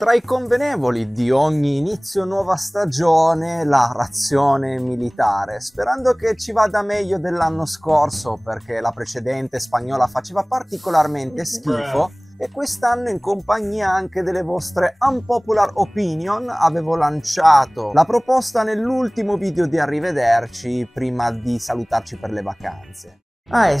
Tra i convenevoli di ogni inizio nuova stagione la razione militare, sperando che ci vada meglio dell'anno scorso perché la precedente spagnola faceva particolarmente schifo e quest'anno in compagnia anche delle vostre unpopular opinion avevo lanciato la proposta nell'ultimo video di Arrivederci prima di salutarci per le vacanze. Ah, e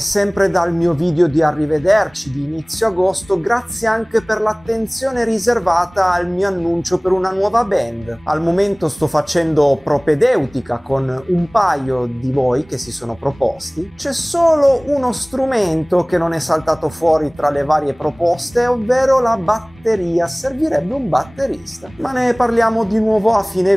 sempre dal mio video di arrivederci di inizio agosto, grazie anche per l'attenzione riservata al mio annuncio per una nuova band. Al momento sto facendo propedeutica con un paio di voi che si sono proposti. C'è solo uno strumento che non è saltato fuori tra le varie proposte, ovvero la batteria. Servirebbe un batterista. Ma ne parliamo di nuovo a fine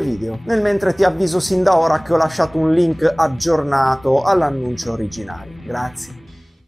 video. Nel mentre ti avviso sin da ora che ho lasciato un link aggiornato all'annuncio originario. Grazie.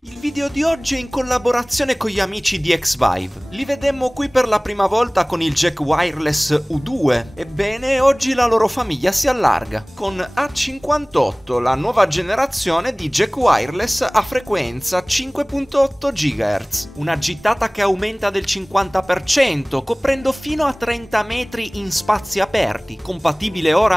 Il video di oggi è in collaborazione con gli amici di Xvive. Li vedemmo qui per la prima volta con il jack wireless U2. Ebbene, oggi la loro famiglia si allarga con A58, la nuova generazione di jack wireless a frequenza 5.8 GHz. Una gittata che aumenta del 50%, coprendo fino a 30 metri in spazi aperti, compatibile ora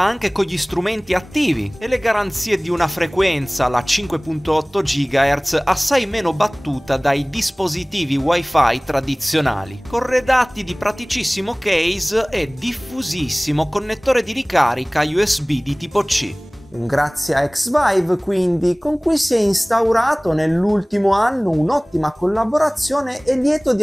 anche con gli strumenti attivi e le garanzie di una frequenza, la 5.8 GHz, assai assai meno battuta dai dispositivi wifi tradizionali, corredati di praticissimo case e diffusissimo connettore di ricarica USB di tipo C. Un grazie a Xvive quindi, con cui si è instaurato nell'ultimo anno un'ottima collaborazione e lieto di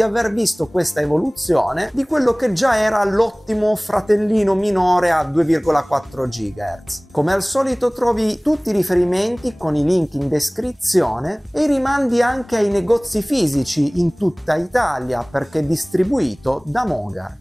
aver visto questa evoluzione di quello che già era l'ottimo fratellino minore a 2,4 GHz. Come al solito trovi tutti i riferimenti con i link in descrizione e i rimandi anche ai negozi fisici in tutta Italia perché distribuito da Mogar.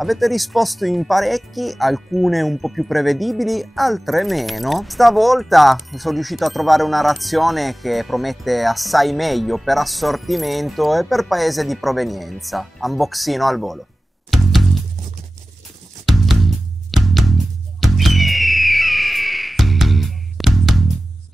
Avete risposto in parecchi, alcune un po' più prevedibili, altre meno. Stavolta sono riuscito a trovare una razione che promette assai meglio per assortimento e per paese di provenienza. Unboxino al volo.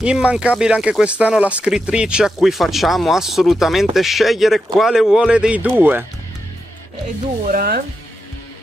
Immancabile anche quest'anno la scrittrice a cui facciamo assolutamente scegliere quale vuole dei due. È dura, eh?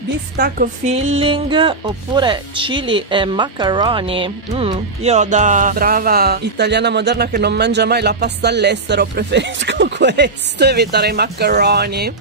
Bistacco filling oppure chili e macaroni. Mm, io da brava italiana moderna che non mangia mai la pasta all'estero preferisco questo, evitare i macaroni.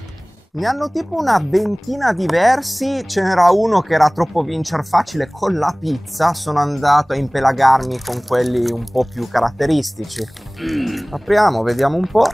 Ne hanno tipo una ventina diversi, ce n'era uno che era troppo vincer facile con la pizza, sono andato a impelagarmi con quelli un po' più caratteristici. Mm. Apriamo, vediamo un po'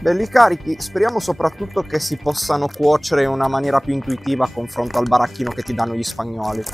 belli carichi. Speriamo soprattutto che si possano cuocere in una maniera più intuitiva a confronto al baracchino che ti danno gli spagnoli.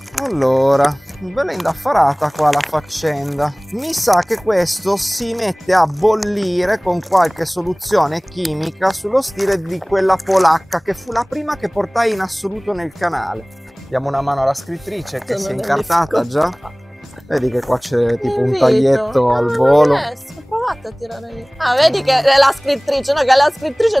Allora, bella indaffarata qua la faccenda. Mi sa che questo si mette a bollire con qualche soluzione chimica sullo stile di quella polacca che fu la prima che portai in assoluto nel canale. Diamo una mano alla scrittrice che si è incartata già. Vedi che qua c'è tipo un taglietto al volo. Adesso, provate a tirare lì. Ah, vedi che è la scrittrice, no? Che alla scrittrice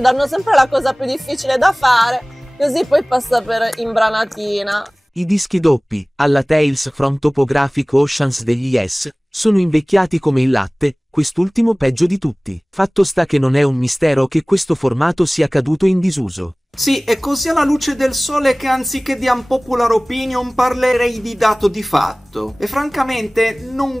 danno sempre la cosa più difficile da fare, così poi passa per imbranatina. I dischi doppi, alla Tales from Topographic Oceans degli Yes, sono invecchiati come il latte, quest'ultimo peggio di tutti. Fatto sta che non è un mistero che questo formato sia caduto in disuso. Sì, è così alla luce del sole che anziché di unpopular opinion parlerei di dato di fatto. E francamente non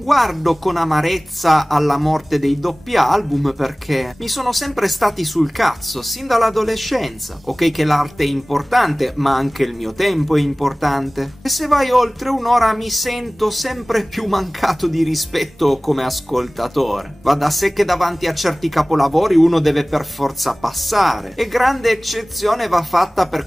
guardo con amarezza alla morte dei doppi album perché mi sono sempre stati sul cazzo, sin dall'adolescenza. Ok che l'arte è importante, ma anche il mio tempo è importante. E se vai oltre un'ora mi sento sempre più mancato di rispetto come ascoltatore. Va da sé che davanti a certi capolavori uno deve per forza passare. E grande eccezione va fatta per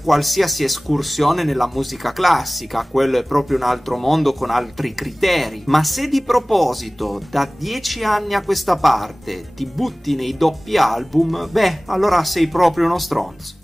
qualsiasi escursione nella musica classica, quello è proprio un altro mondo con altri criteri. Ma se di proposito, da dieci anni a questa parte, ti butti nei doppi album, beh, allora sei proprio uno stronzo.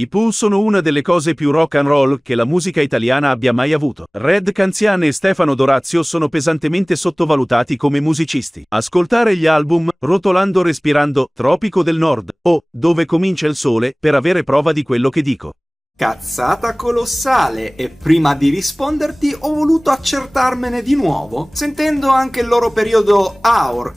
I Pooh sono una delle cose più rock and roll che la musica italiana abbia mai avuto. Red Canzian e Stefano Dorazio sono pesantemente sottovalutati come musicisti. Ascoltare gli album Rotolando Respirando, Tropico del Nord o Dove comincia il sole per avere prova di quello che dico. Cazzata colossale e prima di risponderti ho voluto accertarmene di nuovo, sentendo anche il loro periodo Aur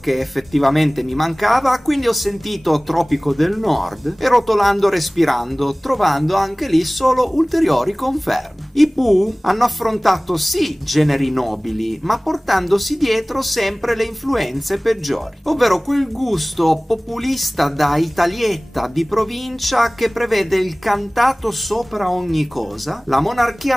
che effettivamente mi mancava, quindi ho sentito Tropico del Nord e rotolando respirando, trovando anche lì solo ulteriori conferme. I Pooh hanno affrontato sì generi nobili, ma portandosi dietro sempre le influenze peggiori, ovvero quel gusto populista da italietta di provincia che prevede il cantato sopra sopra ogni cosa, la monarchia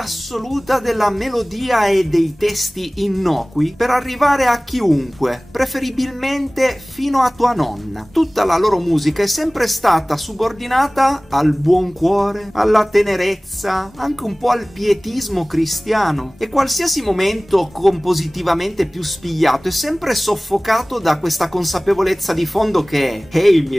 assoluta della melodia e dei testi innocui per arrivare a chiunque, preferibilmente fino a tua nonna. Tutta la loro musica è sempre stata subordinata al buon cuore, alla tenerezza, anche un po' al pietismo cristiano. E qualsiasi momento compositivamente più spigliato è sempre soffocato da questa consapevolezza di fondo che è Ehi, mi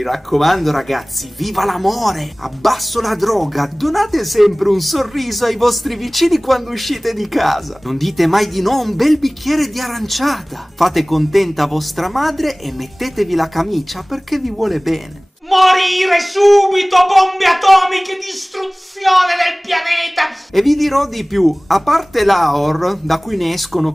raccomando ragazzi, viva l'amore, abbasso la droga, donate sempre un sorriso ai vostri vicini quando uscite di casa. Non dite mai di no a un bel bicchiere di aranciata. Fate contenta vostra madre e mettetevi la camicia perché vi vuole bene. Morire subito, bombe atomiche, distruzione del pianeta! E vi dirò di più, a parte l'Aor, da cui ne escono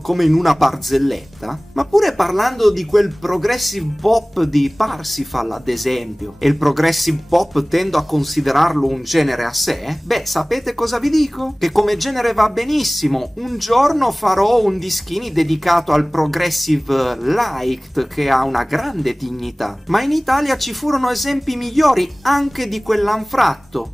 come in una barzelletta, ma pure parlando di quel progressive pop di Parsifal, ad esempio, e il progressive pop tendo a considerarlo un genere a sé, beh, sapete cosa vi dico? Che come genere va benissimo, un giorno farò un dischini dedicato al progressive liked, che ha una grande dignità, ma in Italia ci furono esempi migliori anche di quell'anfratto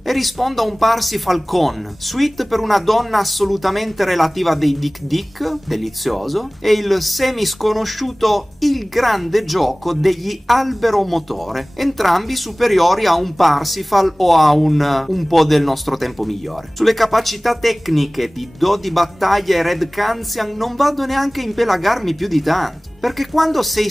e rispondo a un Parsifal con Suite per una donna assolutamente relativa dei Dick Dick, delizioso, e il semi sconosciuto Il grande gioco degli Albero Motore, entrambi superiori a un Parsifal o a un, un po' del nostro tempo migliore. Sulle capacità tecniche di Do di Battaglia e Red Kanzian non vado neanche a impelagarmi più di tanto. Perché quando sei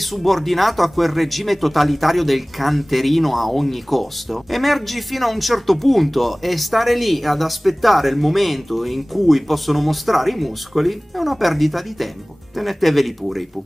subordinato a quel regime totalitario del canterino a ogni costo, emergi fino a un certo punto e stare lì ad aspettare il momento in cui possono mostrare i muscoli è una perdita di tempo. Teneteveli pure i pu.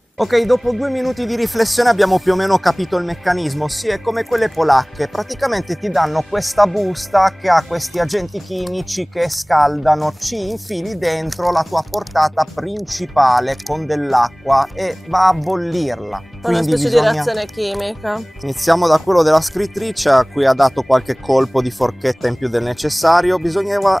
Ok, dopo due minuti di riflessione abbiamo più o meno capito il meccanismo. Sì, è come quelle polacche. Praticamente ti danno questa busta che ha questi agenti chimici che scaldano, ci infili dentro la tua portata principale con dell'acqua e va a bollirla. È una specie bisogna... di reazione chimica. Iniziamo da quello della scrittrice a cui ha dato qualche colpo di forchetta in più del necessario. Bisognava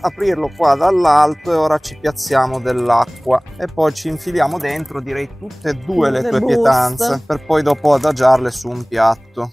aprirlo qua dall'alto e ora ci piazziamo dell'acqua e poi ci infiliamo dentro, direi tutte e due le, tue buste. pietanze per poi dopo adagiarle su un piatto.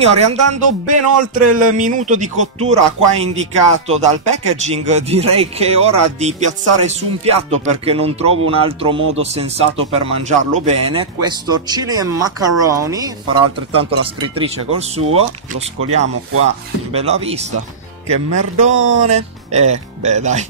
Signori, andando ben oltre il minuto di cottura qua indicato dal packaging, direi che è ora di piazzare su un piatto perché non trovo un altro modo sensato per mangiarlo bene. Questo chili and macaroni, farà altrettanto la scrittrice col suo, lo scoliamo qua in bella vista. Che merdone! Eh, beh dai,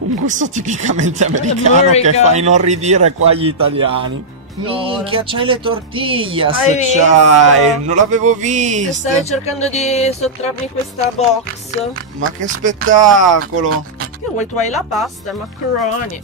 un gusto tipicamente americano che fa inorridire qua gli italiani. Minchia, c'hai le tortillas, Hai c'hai, non l'avevo vista. Stai cercando di sottrarmi questa box. Ma che spettacolo. Che vuoi tu hai la pasta, macaroni.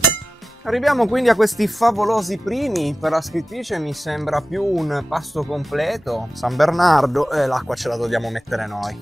Arriviamo quindi a questi favolosi primi, per la scrittrice mi sembra più un pasto completo. San Bernardo, e eh, l'acqua ce la dobbiamo mettere noi.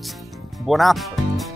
Buon app!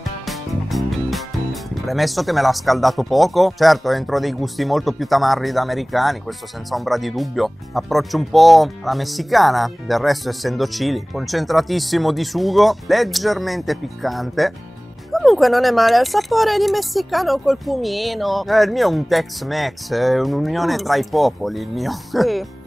Premesso che me l'ha scaldato poco, certo entro dei gusti molto più tamarri da americani, questo senza ombra di dubbio. Approccio un po' alla messicana, del resto essendo chili, concentratissimo di sugo, leggermente piccante, Comunque non è male, il sapore di messicano col pumino. Eh, il mio è un Tex-Mex, è un'unione mm. tra i popoli il mio. Sì.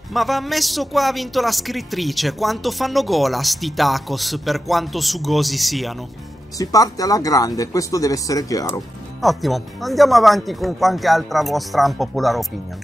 Ma va ammesso qua ha vinto la scrittrice, quanto fanno gola sti tacos per quanto sugosi siano. Si parte alla grande, questo deve essere chiaro. Ottimo, andiamo avanti con qualche altra vostra unpopular opinion.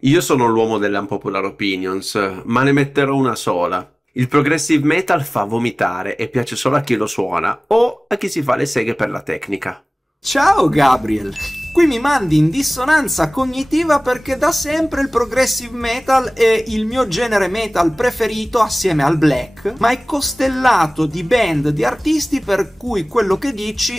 Io sono l'uomo delle unpopular opinions, ma ne metterò una sola. Il progressive metal fa vomitare e piace solo a chi lo suona o a chi si fa le seghe per la tecnica. Ciao Gabriel! Qui mi mandi in dissonanza cognitiva perché da sempre il progressive metal è il mio genere metal preferito assieme al black, ma è costellato di band, di artisti per cui quello che dici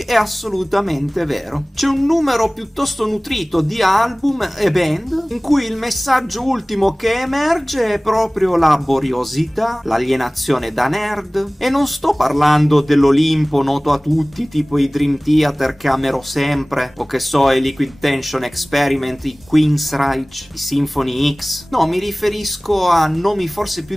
è assolutamente vero. C'è un numero piuttosto nutrito di album e band in cui il messaggio ultimo che emerge è proprio la boriosità, l'alienazione da nerd e non sto parlando dell'Olimpo noto a tutti tipo i Dream Theater che amerò sempre o che so i Liquid Tension Experiment, i Queensryche, i Symphony X. No, mi riferisco a nomi forse più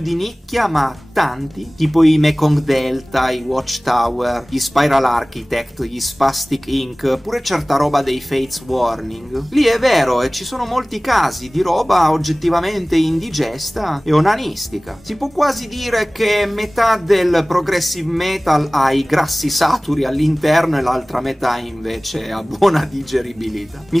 di nicchia ma tanti, tipo i Mekong Delta, i Watchtower, gli Spiral Architect, gli Spastic Inc., pure certa roba dei Fates Warning. Lì è vero e ci sono molti casi di roba oggettivamente indigesta e onanistica. Si può quasi dire che metà del progressive metal ha i grassi saturi all'interno e l'altra metà invece ha buona digeribilità. Mi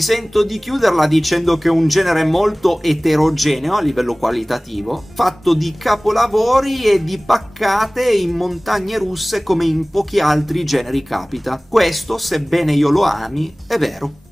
sento di chiuderla dicendo che è un genere molto eterogeneo a livello qualitativo, fatto di capolavori e di paccate in montagne russe come in pochi altri generi capita. Questo, sebbene io lo ami, è vero.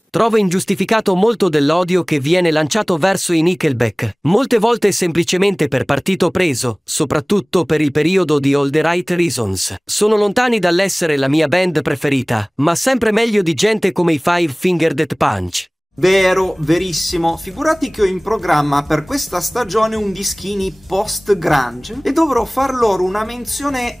Trovo ingiustificato molto dell'odio che viene lanciato verso i Nickelback, molte volte semplicemente per partito preso, soprattutto per il periodo di All the Right Reasons. Sono lontani dall'essere la mia band preferita, ma sempre meglio di gente come i Five Finger Death Punch. Vero, verissimo. Figurati che ho in programma per questa stagione un dischini post-grunge e dovrò far loro una menzione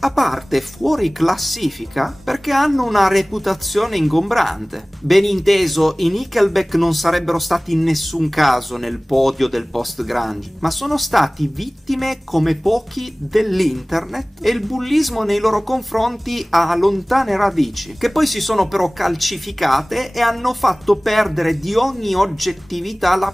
a parte, fuori classifica, perché hanno una reputazione ingombrante. Ben inteso, i Nickelback non sarebbero stati in nessun caso nel podio del post-grunge, ma sono stati vittime come pochi dell'internet e il bullismo nei loro confronti ha lontane radici, che poi si sono però calcificate e hanno fatto perdere di ogni oggettività la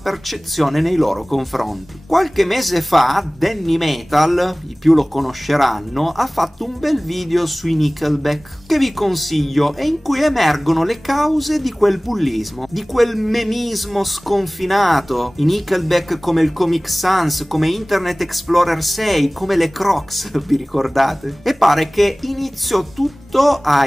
percezione nei loro confronti. Qualche mese fa Danny Metal, i più lo conosceranno, ha fatto un bel video sui Nickelback che vi consiglio e in cui emergono le cause di quel bullismo, di quel memismo sconfinato. I Nickelback come il Comic Sans, come Internet Explorer 6, come le Crocs, vi ricordate? E pare che iniziò tutto a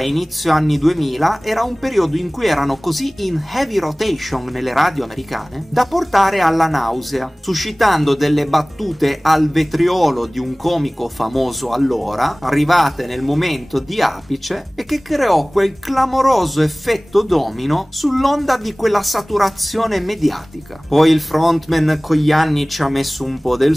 inizio anni 2000 era un periodo in cui erano così in heavy rotation nelle radio americane da portare alla nausea, suscitando delle battute al vetriolo di un comico famoso allora, arrivate nel momento di apice e che creò quel clamoroso effetto domino sull'onda di quella saturazione mediatica. Poi il frontman con gli anni ci ha messo un po' del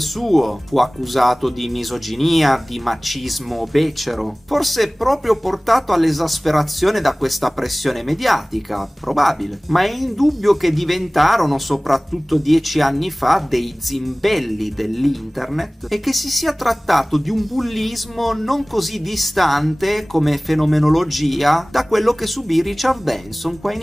suo, fu accusato di misoginia, di macismo becero, forse proprio portato all'esasperazione da questa pressione mediatica, probabile, ma è indubbio che diventarono soprattutto dieci anni fa dei zimbelli dell'internet e che si sia trattato di un bullismo non così distante come fenomenologia da quello che subì Richard Benson qua in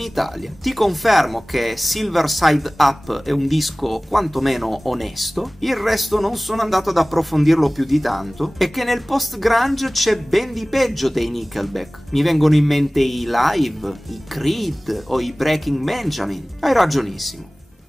Italia. Ti confermo che Silver Side Up è un disco quantomeno onesto, il resto non sono andato ad approfondirlo più di tanto e che nel post grunge c'è ben di peggio dei Nickelback. Mi vengono in mente i Live, i Creed o i Breaking Benjamin. Hai ragionissimo.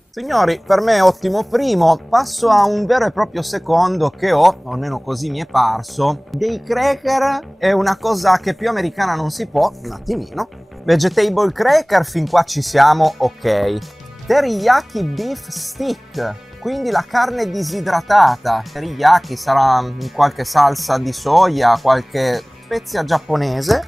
Signori, per me è ottimo primo, passo a un vero e proprio secondo che ho, o almeno così mi è parso, dei cracker è una cosa che più americana non si può, un attimino. Vegetable cracker, fin qua ci siamo, ok. Teriyaki beef stick, quindi la carne disidratata. Teriyaki sarà in qualche salsa di soia, qualche spezia giapponese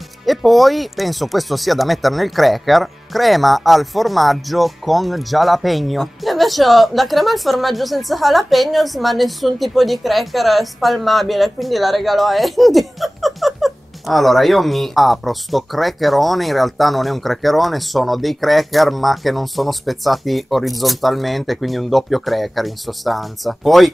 e poi penso questo sia da mettere nel cracker crema al formaggio con jalapeno. Io invece ho la crema al formaggio senza jalapenos ma nessun tipo di cracker spalmabile quindi la regalo a Andy allora io mi apro sto crackerone in realtà non è un crackerone sono dei cracker ma che non sono spezzati orizzontalmente quindi un doppio cracker in sostanza poi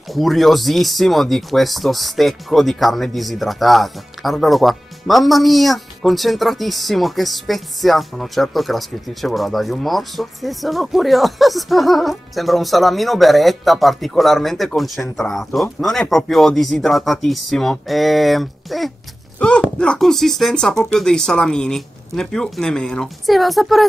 curiosissimo di questo stecco di carne disidratata guardalo qua Mamma mia, concentratissimo, che spezia! Sono certo che la scrittrice vorrà dargli un morso. Sì, sono curiosa. Sembra un salamino beretta particolarmente concentrato. Non è proprio disidratatissimo. È... Sì. Oh, della consistenza proprio dei salamini. Né più né meno. Sì, ma il sapore è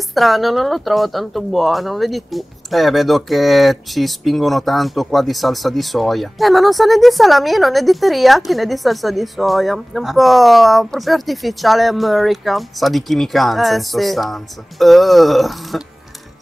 strano, non lo trovo tanto buono, vedi tu. Eh, vedo che ci spingono tanto qua di salsa di soia. Eh, ma non sa né di salamino, né di teriyaki, né di salsa di soia. È un Ah. po' proprio artificiale America. Sa di chimicanza Eh, in sì. sostanza. Ugh.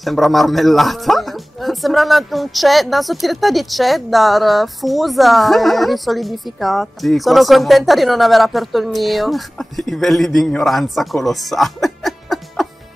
Sembra marmellata. Eh, Sembra una, un ce- una sottilità di cheddar fusa e risolidificata. Sì, Sono siamo- contenta di non aver aperto il mio. livelli di ignoranza colossale.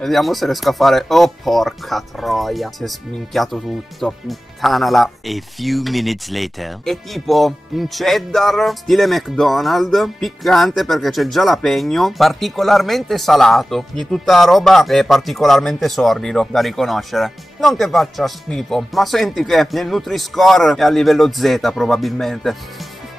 Vediamo se riesco a fare. Oh, porca troia. Si è sminchiato tutto. Puttana la. A few minutes later. È tipo un cheddar stile McDonald's, piccante perché c'è il jalapeno, particolarmente salato. Di tutta la roba è particolarmente sordido da riconoscere. Non che faccia schifo, ma senti che nel Nutri-Score è a livello Z probabilmente.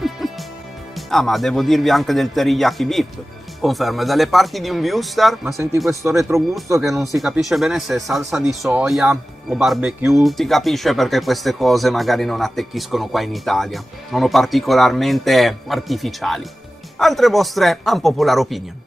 ah, ma devo dirvi anche del teriyaki beef. Confermo, è dalle parti di un viewstar, ma senti questo retrogusto che non si capisce bene se è salsa di soia o barbecue. Si capisce perché queste cose magari non attecchiscono qua in Italia. Sono particolarmente artificiali. Altre vostre unpopular opinion.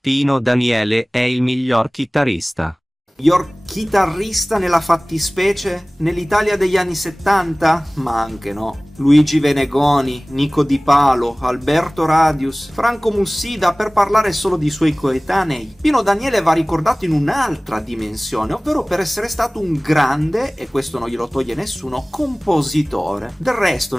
Pino Daniele è il miglior chitarrista. Miglior chitarrista nella fattispecie nell'Italia degli anni 70? Ma anche no. Luigi Venegoni, Nico Di Palo, Alberto Radius, Franco Mussida per parlare solo di suoi coetanei. Pino Daniele va ricordato in un'altra dimensione, ovvero per essere stato un grande, e questo non glielo toglie nessuno, compositore. Del resto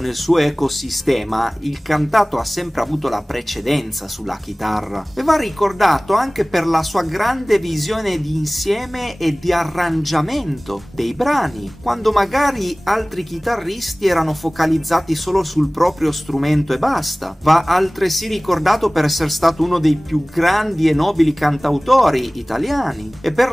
nel suo ecosistema il cantato ha sempre avuto la precedenza sulla chitarra e va ricordato anche per la sua grande visione di insieme e di arrangiamento dei brani, quando magari altri chitarristi erano focalizzati solo sul proprio strumento e basta. Va altresì ricordato per essere stato uno dei più grandi e nobili cantautori italiani e per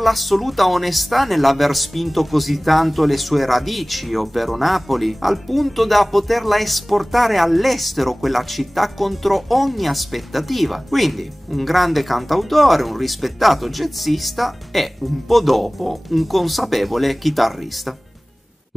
l'assoluta onestà nell'aver spinto così tanto le sue radici, ovvero Napoli, al punto da poterla esportare all'estero quella città contro ogni aspettativa. Quindi, un grande cantautore, un rispettato jazzista e, un po' dopo, un consapevole chitarrista.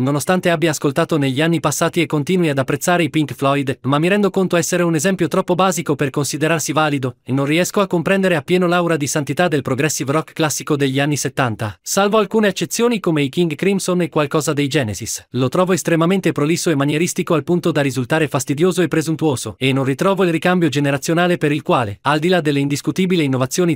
Nonostante abbia ascoltato negli anni passati e continui ad apprezzare i Pink Floyd, ma mi rendo conto essere un esempio troppo basico per considerarsi valido, e non riesco a comprendere appieno l'aura di santità del progressive rock classico degli anni 70, salvo alcune eccezioni come i King Crimson e qualcosa dei Genesis. Lo trovo estremamente prolisso e manieristico al punto da risultare fastidioso e presuntuoso, e non ritrovo il ricambio generazionale per il quale, al di là delle indiscutibili innovazioni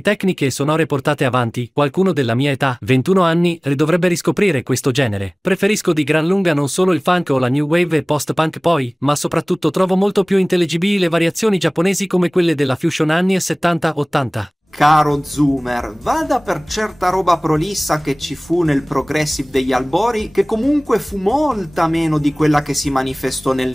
tecniche e sonore portate avanti, qualcuno della mia età, 21 anni, dovrebbe riscoprire questo genere. Preferisco di gran lunga non solo il funk o la new wave e post-punk poi, ma soprattutto trovo molto più intelligibili le variazioni giapponesi come quelle della fusion anni 70-80. Caro Zoomer, vada per certa roba prolissa che ci fu nel progressive degli albori, che comunque fu molta meno di quella che si manifestò nel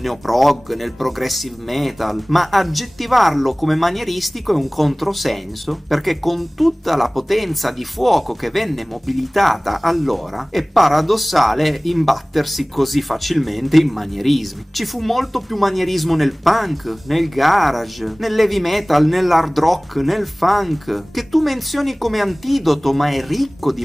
neoprog, nel progressive metal, ma aggettivarlo come manieristico è un controsenso, perché con tutta la potenza di fuoco che venne mobilitata allora, è paradossale imbattersi così facilmente in manierismi. Ci fu molto più manierismo nel punk, nel garage, nell'heavy metal, nell'hard rock, nel funk, che tu menzioni come antidoto, ma è ricco di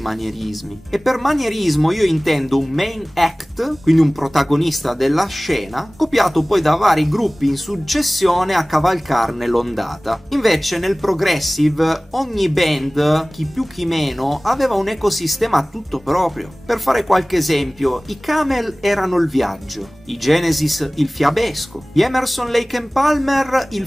manierismi. E per manierismo io intendo un main act, quindi un protagonista della scena, copiato poi da vari gruppi in successione a cavalcarne l'ondata. Invece nel progressive ogni band, chi più chi meno, aveva un ecosistema tutto proprio. Per fare qualche esempio, i Camel erano il viaggio, i Genesis il fiabesco, gli Emerson Lake and Palmer il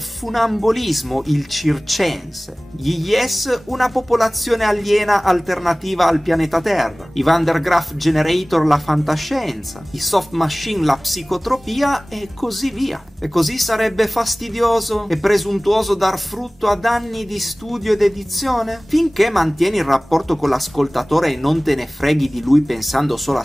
funambolismo, il circense, gli Yes una popolazione aliena alternativa al pianeta Terra, i Vandergraaf Generator la fantascienza, i Soft Machine la psicotropia e così via. E così sarebbe fastidioso e presuntuoso dar frutto ad anni di studio ed edizione? Finché mantieni il rapporto con l'ascoltatore e non te ne freghi di lui pensando solo a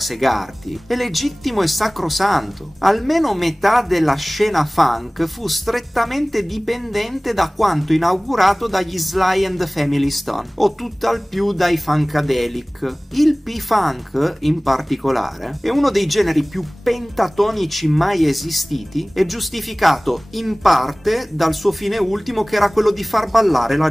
segarti, è legittimo e sacrosanto. Almeno metà della scena funk fu strettamente dipendente da quanto inaugurato dagli Sly and the Family Stone, o tutt'al più dai Funkadelic. Il P-Funk, in particolare, è uno dei generi più pentatonici mai esistiti e giustificato in parte dal suo fine ultimo che era quello di far ballare la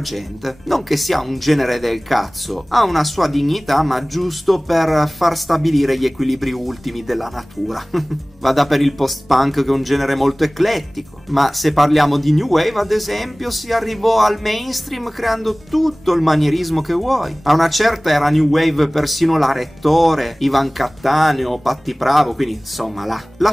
gente. Non che sia un genere del cazzo, ha una sua dignità, ma giusto per far stabilire gli equilibri ultimi della natura. Vada per il post-punk che è un genere molto eclettico, ma se parliamo di New Wave ad esempio si arrivò al mainstream creando preso tutto il manierismo che vuoi. A una certa era New Wave persino la Rettore, Ivan Cattaneo, Patti Bravo, quindi insomma là. La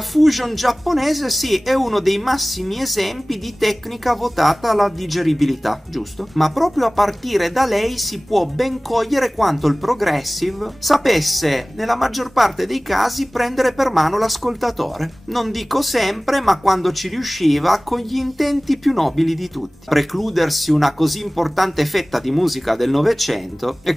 fusion giapponese sì, è uno dei massimi esempi di tecnica votata alla digeribilità, giusto? Ma proprio a partire da lei si può ben cogliere quanto il progressive sapesse, nella maggior parte dei casi, prendere per mano l'ascoltatore. Non dico sempre, ma quando ci riusciva, con gli intenti più nobili di tutti. Precludersi una così importante fetta di musica del Novecento è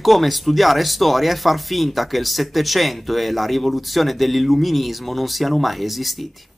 come studiare storia e far finta che il Settecento e la rivoluzione dell'illuminismo non siano mai esistiti.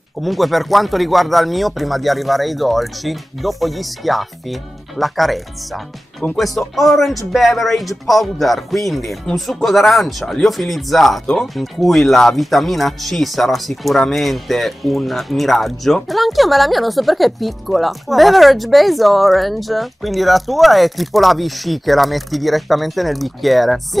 Comunque per quanto riguarda il mio, prima di arrivare ai dolci, dopo gli schiaffi, la carezza. Con questo Orange Beverage Powder, quindi un succo d'arancia liofilizzato, in cui la vitamina C sarà sicuramente un miraggio. Anch'io, ma la mia non so perché è piccola. Beverage Base Orange. Quindi la tua è tipo la Vichy che la metti direttamente nel bicchiere. Sì.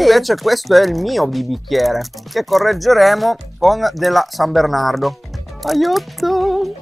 Invece questo è il mio di bicchiere, che correggeremo con della San Bernardo. Aiuto!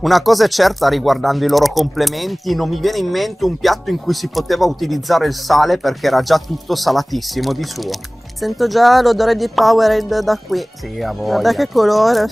Una cosa è certa riguardando i loro complementi, non mi viene in mente un piatto in cui si poteva utilizzare il sale perché era già tutto salatissimo di suo. Sento già l'odore di Powerade da qui. Sì, a Guarda che colore.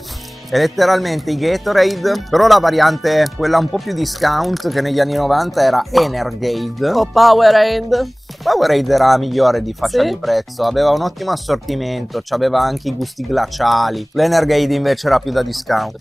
È letteralmente i Gatorade, però la variante, quella un po' più discount che negli anni 90 era Energade. O Powerade. Powerade era migliore di faccia Sì? di prezzo, aveva un ottimo assortimento, aveva anche i gusti glaciali. L'Energade invece era più da discount.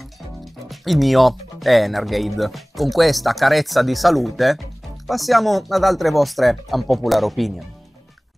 Il mio è Energade. Con questa carezza di salute passiamo ad altre vostre unpopular opinion.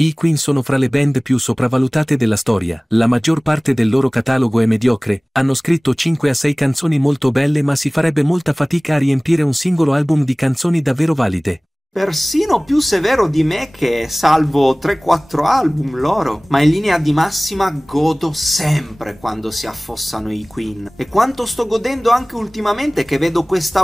I Queen sono fra le band più sopravvalutate della storia, la maggior parte del loro catalogo è mediocre, hanno scritto 5 a 6 canzoni molto belle ma si farebbe molta fatica a riempire un singolo album di canzoni davvero valide. Persino più severo di me che salvo 3-4 album loro, ma in linea di massima godo sempre quando si affossano i Queen. E quanto sto godendo anche ultimamente che vedo questa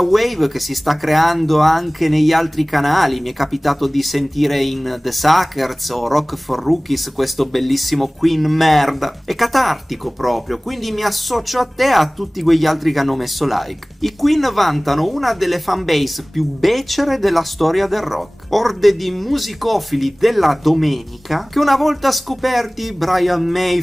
wave che si sta creando anche negli altri canali. Mi è capitato di sentire in The Suckers o Rock for Rookies questo bellissimo Queen merda. È catartico proprio, quindi mi associo a te e a tutti quegli altri che hanno messo like. I Queen vantano una delle fanbase più becere della storia del rock. Orde di musicofili della domenica che una volta scoperti Brian May,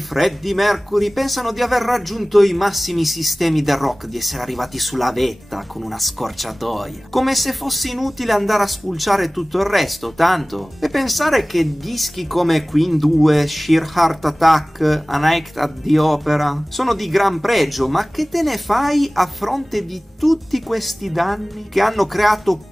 Freddie Mercury pensano di aver raggiunto i massimi sistemi del rock, di essere arrivati sulla vetta con una scorciatoia. Come se fosse inutile andare a spulciare tutto il resto, tanto. E pensare che dischi come Queen 2, Sheer Heart Attack, A Night at the Opera sono di gran pregio, ma che te ne fai a fronte di tutti questi danni che hanno creato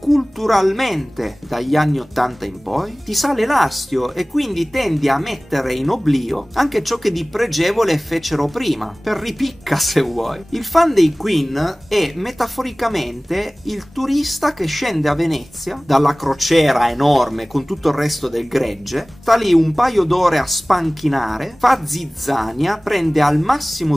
culturalmente dagli anni 80 in poi? Ti sale l'astio e quindi tendi a mettere in oblio anche ciò che di pregevole fecero prima, per ripicca se vuoi. Il fan dei Queen è metaforicamente il turista che scende a Venezia dalla crociera enorme con tutto il resto del gregge, sta lì un paio d'ore a spanchinare, fa zizzania, prende al massimo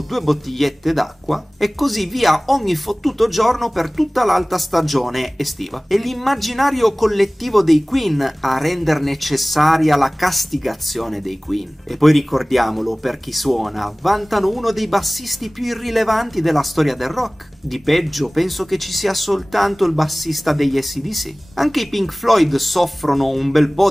due bottigliette d'acqua e così via ogni fottuto giorno per tutta l'alta stagione estiva. È l'immaginario collettivo dei Queen a rendere necessaria la castigazione dei Queen. E poi ricordiamolo per chi suona, vantano uno dei bassisti più irrilevanti della storia del rock. Di peggio penso che ci sia soltanto il bassista degli SDC. Anche i Pink Floyd soffrono un bel po'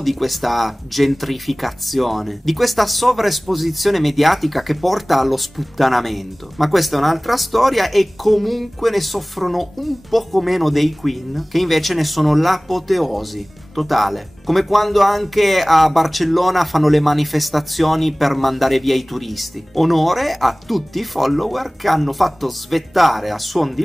di questa gentrificazione, di questa sovraesposizione mediatica che porta allo sputtanamento. Ma questa è un'altra storia e comunque ne soffrono un poco meno dei Queen, che invece ne sono l'apoteosi totale. Come quando anche a Barcellona fanno le manifestazioni per mandare via i turisti. Onore a tutti i follower che hanno fatto svettare a suon di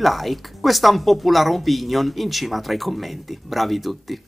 like questa unpopular opinion in cima tra i commenti. Bravi tutti.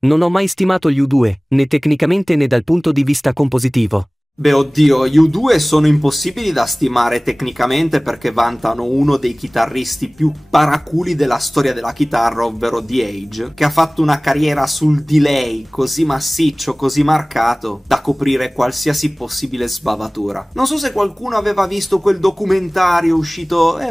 Non ho mai stimato gli U2, né tecnicamente né dal punto di vista compositivo. Beh, oddio, gli U2 sono impossibili da stimare tecnicamente perché vantano uno dei chitarristi più paraculi della storia della chitarra, ovvero The Age, che ha fatto una carriera sul delay così massiccio, così marcato, da coprire qualsiasi possibile sbavatura. Non so se qualcuno aveva visto quel documentario uscito, eh,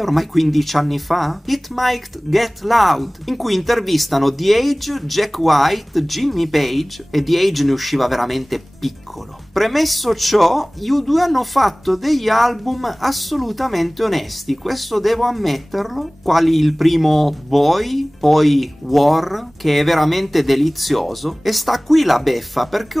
ormai 15 anni fa, It Might Get Loud, in cui intervistano The Age, Jack White, Jimmy Page, e The Age ne usciva veramente piccolo. Premesso ciò, ciò, gli U2 hanno fatto degli album assolutamente onesti, questo devo ammetterlo, quali il primo Boy, poi War, che è veramente delizioso, e sta qui la beffa, perché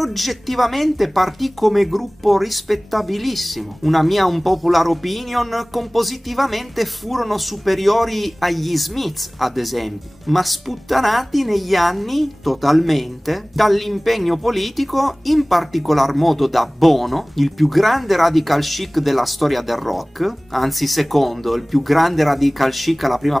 oggettivamente partì come gruppo rispettabilissimo. Una mia unpopular opinion, compositivamente furono superiori agli Smiths, ad esempio, ma sputtanati negli anni totalmente dall'impegno politico, in particolar modo da Bono, il più grande radical chic della storia del rock, anzi secondo, il più grande radical chic alla prima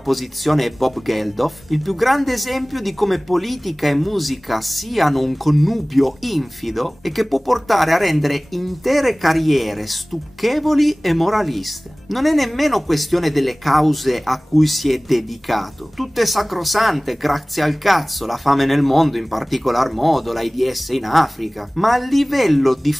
posizione è Bob Geldof, il più grande esempio di come politica e musica siano un connubio infido e che può portare a rendere intere carriere stucchevoli e moraliste. Non è nemmeno questione delle cause a cui si è dedicato, tutte sacrosante grazie al cazzo, la fame nel mondo in particolar modo, l'AIDS in Africa, ma a livello di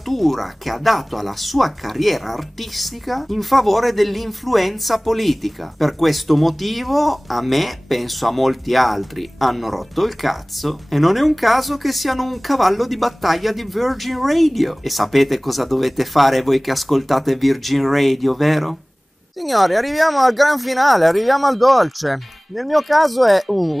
forzatura che ha dato alla sua carriera artistica in favore dell'influenza politica. Per questo motivo, a me, penso a molti altri, hanno rotto il cazzo e non è un caso che siano un cavallo di battaglia di Virgin Radio. E sapete cosa dovete fare voi che ascoltate Virgin Radio, vero? Signori, arriviamo al gran finale, arriviamo al dolce. Nel mio caso è un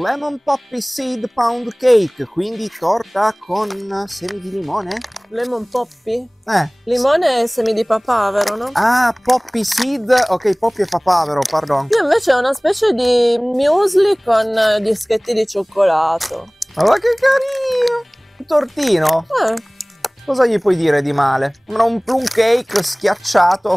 lemon poppy seed pound cake, quindi torta con semi di limone. Lemon poppy? Eh. Limone e semi di papavero, no? Ah, poppy seed. Ok, poppy e papavero, pardon. Io invece ho una specie di muesli con dischetti di cioccolato. Ma che carino! Un tortino? Eh. Cosa gli puoi dire di male? Sembra un plum cake schiacciato,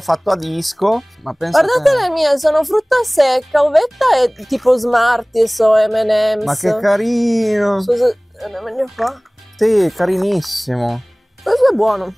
fatto a disco. Ma Guardate che... le mie, sono frutta secca, uvetta e tipo Smarties o M&M's. Ma che carino! Scusa, è meglio qua? Sì, carinissimo. Questo è buono.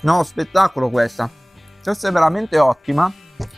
No, spettacolo questa. Questa è veramente ottima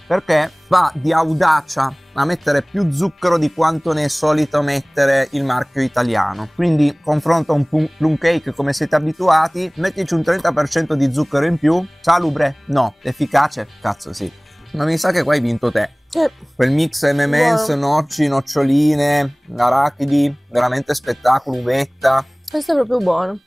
perché va di audacia a mettere più zucchero di quanto ne è solito mettere il marchio italiano. Quindi confronta un plum cake come siete abituati, mettici un 30% di zucchero in più, salubre? No, efficace? Cazzo sì. Ma mi sa che qua hai vinto te. Eh. Quel mix M&M's, noci, noccioline, arachidi, veramente spettacolo, uvetta. Questo è proprio buono.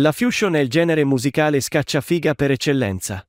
La fusion è il genere musicale scacciafiga per eccellenza.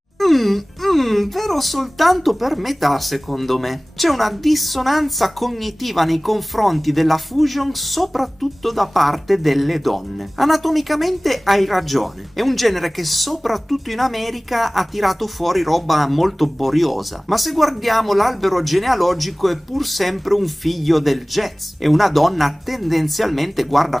Mmm, mmm, vero soltanto per metà secondo me. C'è una dissonanza cognitiva nei confronti della fusion soprattutto da parte delle donne. Anatomicamente hai ragione, è un genere che soprattutto in America ha tirato fuori roba molto boriosa, ma se guardiamo l'albero genealogico è pur sempre un figlio del jazz e una donna tendenzialmente guarda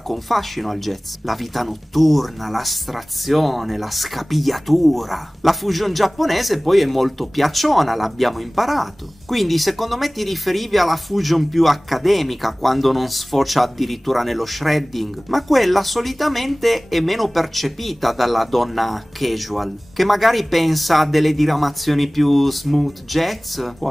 con fascino al jazz. La vita notturna, l'astrazione, la scapigliatura. La fusion giapponese poi è molto piacciona, l'abbiamo imparato. Quindi secondo me ti riferivi alla fusion più accademica quando non sfocia addirittura nello shredding, ma quella solitamente è meno percepita dalla donna casual, che magari pensa a delle diramazioni più smooth jazz o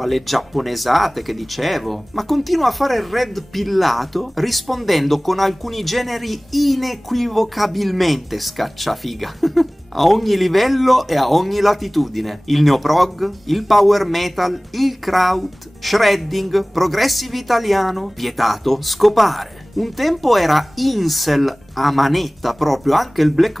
alle giapponesate che dicevo, ma continua a fare il red pillato rispondendo con alcuni generi inequivocabilmente scacciafiga. a ogni livello e a ogni latitudine. Il neoprog, il power metal, il kraut, shredding, progressive italiano, vietato scopare. Un tempo era incel a manetta proprio anche il black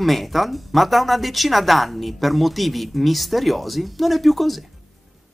metal, ma da una decina d'anni, per motivi misteriosi, non è più così.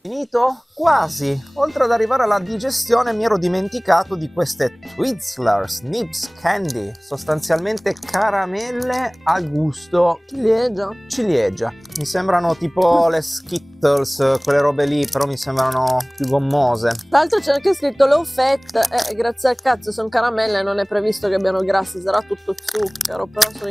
Finito? Quasi. Oltre ad arrivare alla digestione mi ero dimenticato di queste Twizzlers Nibs Candy, sostanzialmente caramelle a gusto Ciliegia. ciliegia. Mi sembrano tipo le Skittles, quelle robe lì, però mi sembrano più gommose. Tra l'altro c'è anche scritto low fat, eh, grazie al cazzo sono caramelle, non è previsto che abbiano grassi, sarà tutto zucchero, però sono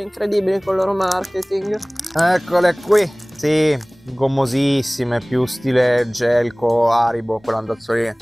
incredibili con il loro marketing. Eccole qui. Sì, gommosissime, più stile Gelco, Haribo, quell'andazzo lì.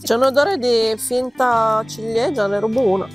C'è un odore di finta ciliegia, ne rubo uno.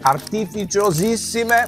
Artificiosissime,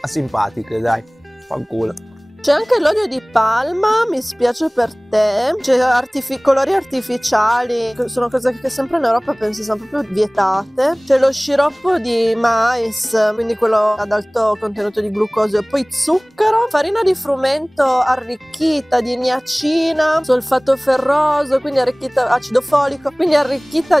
ma simpatiche, dai. Fanculo. C'è anche l'olio di palma, mi spiace per te. C'è artifi- colori artificiali, sono cose che sempre in Europa penso siano proprio vietate. C'è lo sciroppo di mais, quindi quello ad alto contenuto di glucosio, e poi zucchero, farina di frumento arricchita di niacina, solfato ferroso, quindi arricchita acido folico, quindi arricchita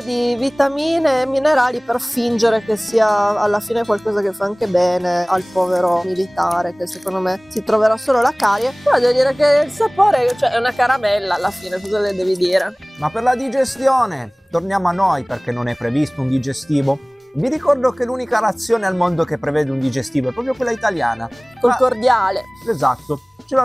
di vitamine e minerali per fingere che sia alla fine qualcosa che fa anche bene al povero militare che secondo me si troverà solo la carie. Però devo dire che il sapore, cioè è una caramella alla fine, cosa le devi dire? Ma per la digestione, torniamo a noi perché non è previsto un digestivo. Vi ricordo che l'unica razione al mondo che prevede un digestivo è proprio quella italiana. Col Ma- cordiale. Esatto, ce la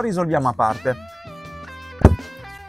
risolviamo a parte.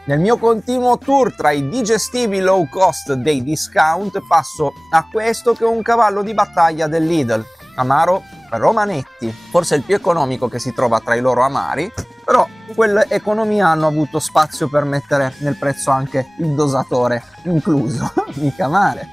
Nel mio continuo tour tra i digestivi low cost dei discount passo a questo che è un cavallo di battaglia del Lidl, amaro Romanetti, forse il più economico che si trova tra i loro amari, però quell'economia hanno avuto spazio per mettere nel prezzo anche il dosatore incluso, mica male.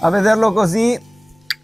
A vederlo così,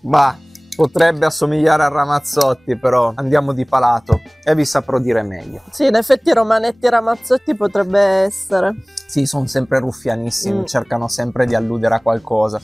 bah, potrebbe assomigliare a Ramazzotti, però andiamo di palato e vi saprò dire meglio. Sì, in effetti Romanetti e Ramazzotti potrebbe essere. Sì, sono sempre ruffianissimi, Mm. cercano sempre di alludere a qualcosa.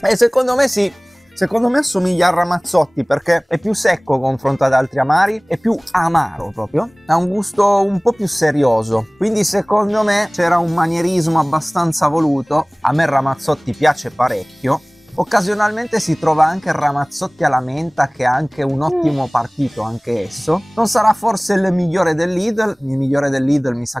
E secondo me sì, secondo me assomiglia a Ramazzotti perché è più secco confronto ad altri amari, è più amaro proprio, ha un gusto un po' più serioso. Quindi secondo me c'era un manierismo abbastanza voluto. A me Ramazzotti piace parecchio. Occasionalmente si trova anche il Ramazzotti alla menta che è anche un ottimo partito anche esso. Non sarà forse il migliore del Lidl, il migliore del Lidl mi sa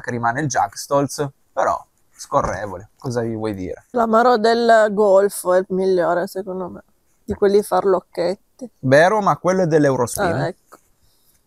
che rimane il Jackstolz, però scorrevole, cosa vi vuoi dire? L'amaro del golfo è il migliore, secondo me. Di quelli farlocchetti. Vero, ma quello è dell'Eurospin. Ah, ecco.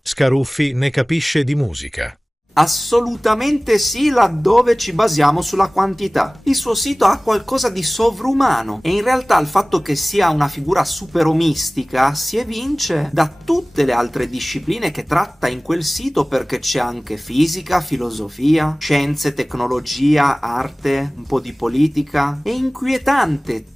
Scaruffi ne capisce di musica. Assolutamente sì, laddove ci basiamo sulla quantità. Il suo sito ha qualcosa di sovrumano e in realtà il fatto che sia una figura superomistica si evince da tutte le altre discipline che tratta in quel sito perché c'è anche fisica, filosofia, scienze, tecnologia, arte, un po' di politica. È inquietante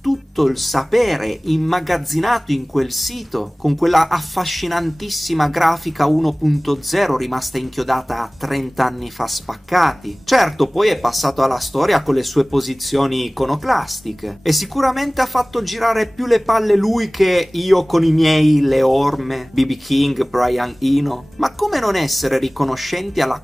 tutto il sapere immagazzinato in quel sito con quella affascinantissima grafica 1.0 rimasta inchiodata a 30 anni fa spaccati. Certo, poi è passato alla storia con le sue posizioni iconoclastiche e sicuramente ha fatto girare più le palle lui che io con i miei Le Orme, BB King, Brian Eno. Ma come non essere riconoscenti alla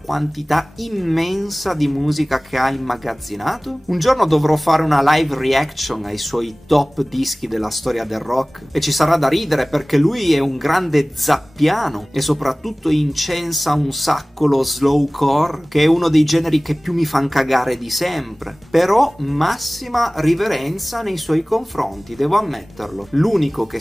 quantità immensa di musica che ha immagazzinato? Un giorno dovrò fare una live reaction ai suoi top dischi della storia del rock e ci sarà da ridere perché lui è un grande zappiano e soprattutto incensa un sacco lo slowcore che è uno dei generi che più mi fan cagare di sempre. Però massima riverenza nei suoi confronti devo ammetterlo. L'unico che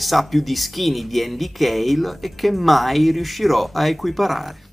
sa più di skinny di Andy Cale e che mai riuscirò a equiparare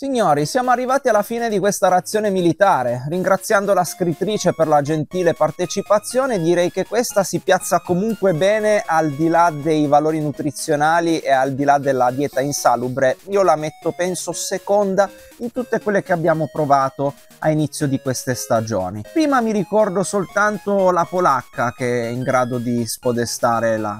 Signori, siamo arrivati alla fine di questa razione militare. Ringraziando la scrittrice per la gentile partecipazione, direi che questa si piazza comunque bene al di là dei valori nutrizionali e al di là della dieta insalubre. Io la metto, penso, seconda in tutte quelle che abbiamo provato a inizio di queste stagioni. Prima mi ricordo soltanto la polacca che è in grado di spodestare la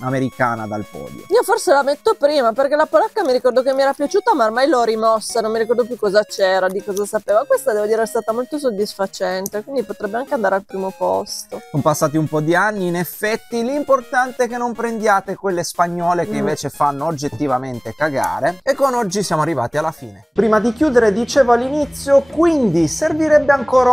americana dal podio. Io forse la metto prima perché la polacca mi ricordo che mi era piaciuta, ma ormai l'ho rimossa, non mi ricordo più cosa c'era, di cosa sapeva. Questa devo dire è stata molto soddisfacente, quindi potrebbe anche andare al primo posto. Sono passati un po' di anni, in effetti l'importante è che non prendiate quelle spagnole che Mm. invece fanno oggettivamente cagare. E con oggi siamo arrivati alla fine. Prima di chiudere dicevo all'inizio, quindi servirebbe ancora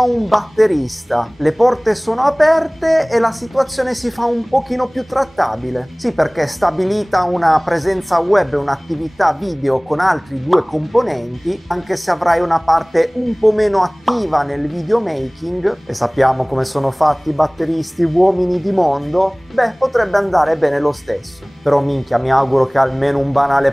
un batterista. Le porte sono aperte e la situazione si fa un pochino più trattabile. Sì, perché stabilita una presenza web e un'attività video con altri due componenti, anche se avrai una parte un po' meno attiva nel videomaking, e sappiamo come sono fatti i batteristi uomini di mondo, beh, potrebbe andare bene lo stesso. Però minchia, mi auguro che almeno un banale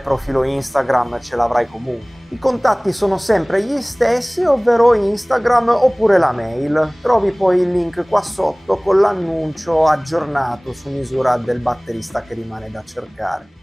profilo Instagram ce l'avrai comunque. I contatti sono sempre gli stessi, ovvero Instagram oppure la mail. Trovi poi il link qua sotto con l'annuncio aggiornato su misura del batterista che rimane da cercare.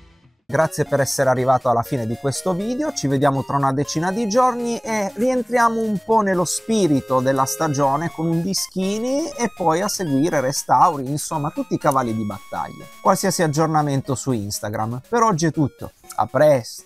Grazie per essere arrivato alla fine di questo video, ci vediamo tra una decina di giorni e rientriamo un po' nello spirito della stagione con un dischini e poi a seguire restauri, insomma tutti i cavalli di battaglia. Qualsiasi aggiornamento su Instagram. Per oggi è tutto, a presto!